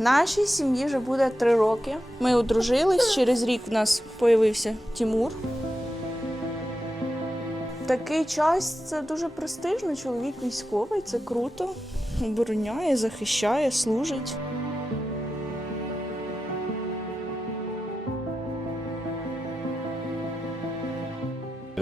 Нашій сім'ї вже буде три роки. Ми одружились. Через рік в нас появився Тімур. Такий час це дуже престижно. Чоловік військовий, це круто. Обороняє, захищає, служить.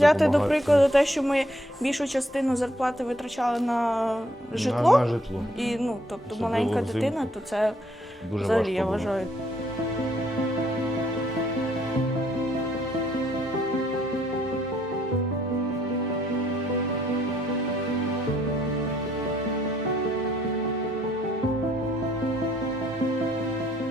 Взяти до прикладу те, що ми більшу частину зарплати витрачали на житло, На, на житло. і ну, тобто Це маленька взимку. дитина, то це Дуже взагалі важко я вважаю.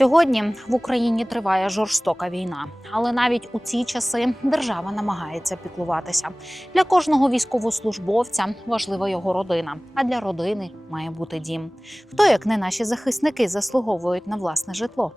Сьогодні в Україні триває жорстока війна, але навіть у ці часи держава намагається піклуватися. Для кожного військовослужбовця важлива його родина, а для родини має бути дім. Хто як не наші захисники заслуговують на власне житло?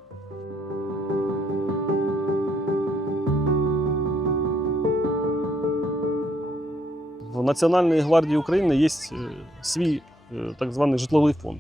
В Національній гвардії України є е, свій е, так званий житловий фонд.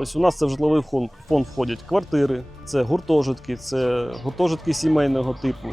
Ось у нас це в житловий фонд, входять квартири, це гуртожитки, це гуртожитки сімейного типу,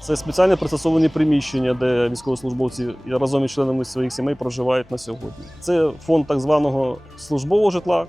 це спеціально пристосовані приміщення, де військовослужбовці разом із членами своїх сімей проживають на сьогодні. Це фонд так званого службового житла.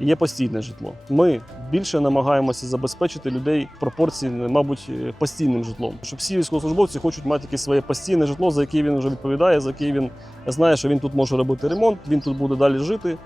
Є постійне житло. Ми більше намагаємося забезпечити людей пропорції, мабуть, е, постійним житлом. Щоб всі військовослужбовці хочуть мати якесь своє постійне житло, за яке він вже відповідає, за яке він знає, що він тут може робити ремонт, він тут буде далі жити.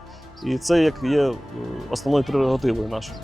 І це як є е, основною прерогативою нашою.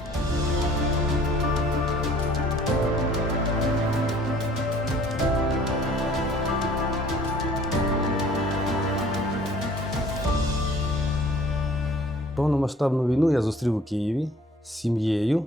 Повномасштабну війну я зустрів у Києві з сім'єю.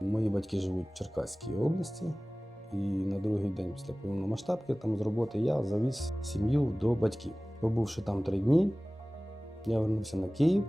Мої батьки живуть в Черкаській області. І на другий день після повномасштабки там з роботи я завіз сім'ю до батьків. Побувши там три дні, я вернувся на Київ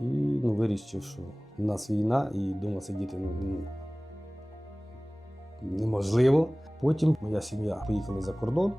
і ну, вирішив, що в нас війна і вдома сидіти ну, ну, неможливо. Потім моя сім'я поїхала за кордон.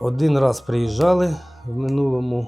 Один раз приїжджали в минулому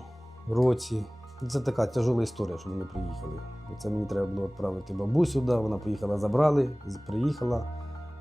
році. Це така тяжела історія, що вони приїхали. Це мені треба було відправити бабусю сюди, вона поїхала, забрали, приїхала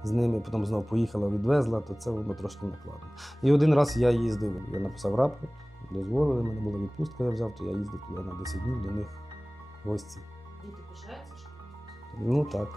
з ними, потім знову поїхала, відвезла, то це воно трошки накладно. І один раз я їздив, я написав рапорт, дозволили, в мене була відпустка, я взяв, то я їздив туди на 10 днів до них гості. Діти пишаються, що Ну так.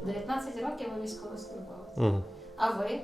– 19 років ви військовослужбовець. А ви?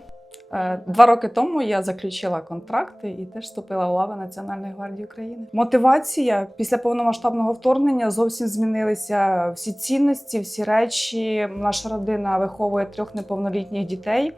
Е, Два роки тому я заключила контракти і теж вступила у лави Національної гвардії України. Мотивація після повномасштабного вторгнення зовсім змінилися всі цінності, всі речі. Наша родина виховує трьох неповнолітніх дітей.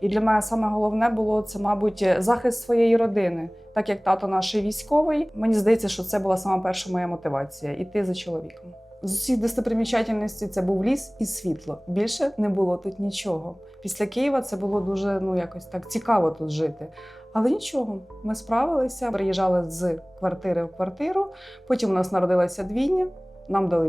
І для мене саме головне було це, мабуть, захист своєї родини. Так як тато наш військовий, мені здається, що це була сама перша моя мотивація іти за чоловіком. З усіх достопримічательностей це був ліс і світло. Більше не було тут нічого. Після Києва це було дуже ну якось так цікаво тут жити. Але нічого, ми справилися, приїжджали з квартири в квартиру. Потім у нас народилася двійня. Нам дали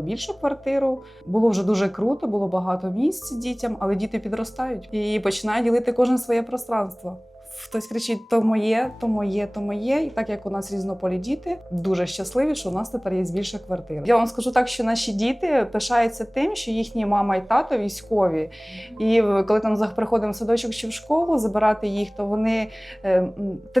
більшу квартиру. Було вже дуже круто, було багато місць дітям, але діти підростають і починають ділити кожен своє пространство. Хтось кричить: то моє, то моє, то моє. І так як у нас різнополі діти, дуже щасливі, що у нас тепер є більше квартир. Я вам скажу так, що наші діти пишаються тим, що їхні мама і тато військові. І коли там приходимо в садочок чи в школу забирати їх, то вони е, ти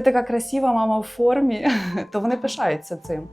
така красива мама в формі, то вони пишаються цим.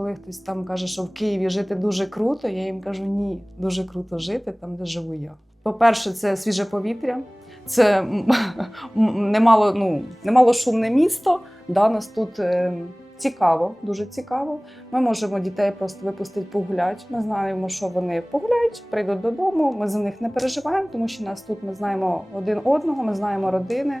Коли хтось там каже, що в Києві жити дуже круто, я їм кажу, ні, дуже круто жити там, де живу я. По-перше, це свіже повітря, це немало, ну, немало шумне місто. Да, нас тут е, цікаво, дуже цікаво. Ми можемо дітей просто випустити погуляти. Ми знаємо, що вони погуляють, прийдуть додому. Ми за них не переживаємо, тому що нас тут ми знаємо один одного, ми знаємо родини,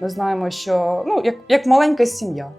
ми знаємо, що ну, як, як маленька сім'я.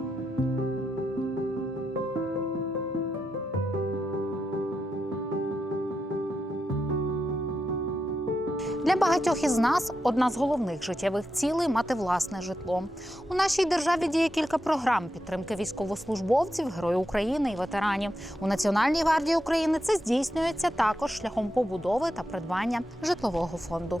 Для багатьох із нас одна з головних життєвих цілей мати власне житло. У нашій державі діє кілька програм підтримки військовослужбовців, героїв України і ветеранів. У Національній гвардії України це здійснюється також шляхом побудови та придбання житлового фонду.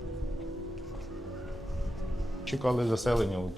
Чекали заселення от,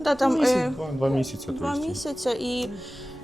Да, там, місяць, е, два, два місяці. Два місяці, і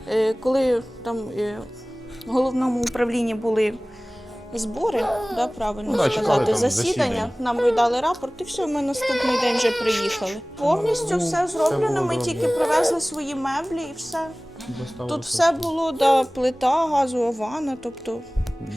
е, коли там е, в головному управлінні були збори, да, правильно Ну, да, чекали сказати, там засідання, засідання. нам видали рапорт, і все, ми наступний день вже приїхали. Повністю Ну, все зроблено, ми тільки привезли свої меблі і все. Тут все було, да, плита, газова ванна, тобто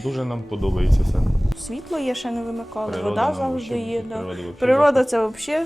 Дуже нам подобається все. світло є, ще не вимикали, Природа вода нам завжди є. Да. природа Природа це взагалі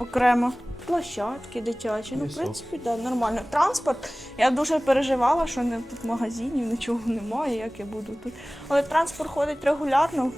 окремо. Площадки дитячі, ну, в принципі, да, нормально. Транспорт. Я дуже переживала, що не тут магазинів, нічого немає, як я буду тут. Але транспорт ходить регулярно.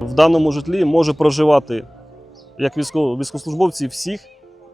В даному житлі може проживати як військово, військовослужбовці всіх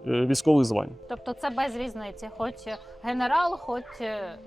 е, військових звань. Тобто це без різниці, хоч генерал, хоч е,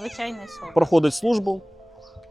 звичайний солдат. Проходить службу,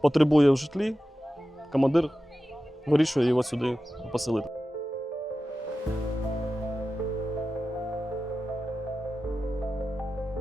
потребує в житлі, командир вирішує його сюди поселити.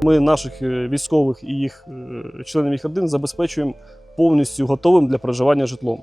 Ми наших е, військових і їх е, членів їх родин забезпечуємо повністю готовим для проживання житлом.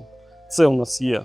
Це у нас є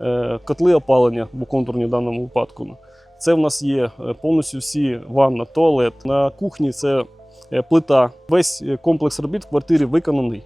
е, котли опалення двоконтурні в даному випадку. Це в нас є повністю всі ванна, туалет. На кухні це плита. Весь комплекс робіт в квартирі виконаний.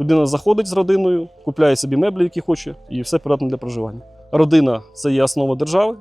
Людина заходить з родиною, купляє собі меблі, які хоче, і все придатне для проживання. Родина це є основа держави,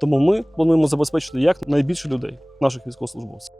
тому ми плануємо забезпечити як найбільше людей, наших військовослужбовців.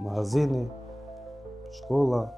магазини, школа,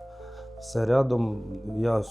все рядом. Я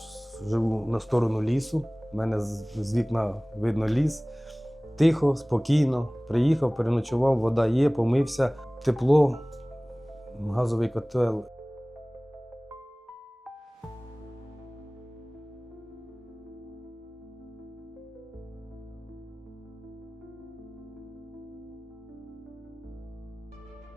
живу на сторону лісу. У мене з вікна видно ліс. Тихо, спокійно. Приїхав, переночував, вода є, помився, тепло, газовий котел.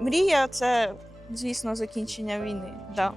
Мрія це, звісно, закінчення війни. Да.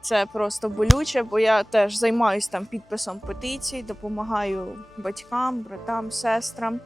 Це просто болюче, бо я теж займаюся там підписом петицій, допомагаю батькам, братам, сестрам.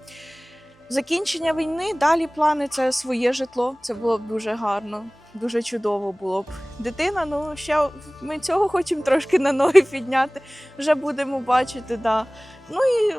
Закінчення війни, далі плани це своє житло. Це було б дуже гарно, дуже чудово було б. Дитина, ну ще ми цього хочемо трошки на ноги підняти. Вже будемо бачити, да. Ну і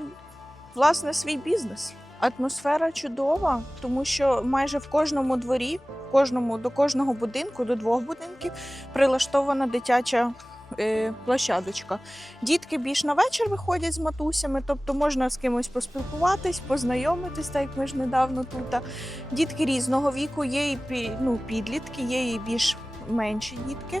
власне свій бізнес. Атмосфера чудова, тому що майже в кожному дворі, в кожному до кожного будинку, до двох будинків, прилаштована дитяча е, площадочка. Дітки більш на вечір виходять з матусями, тобто можна з кимось поспілкуватись, познайомитись, так як ми ж недавно тут. Дітки різного віку, є і ну, підлітки, є і більш менші дітки.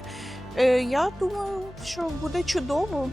Е, я думаю, що буде чудово.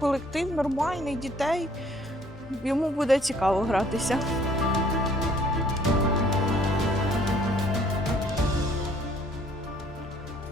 Колектив нормальний, дітей. Йому буде цікаво гратися.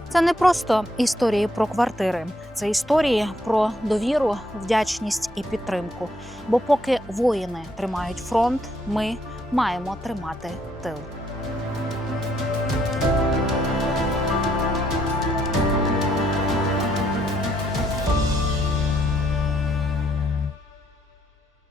Це не просто історії про квартири, це історії про довіру, вдячність і підтримку. Бо поки воїни тримають фронт, ми маємо тримати тил.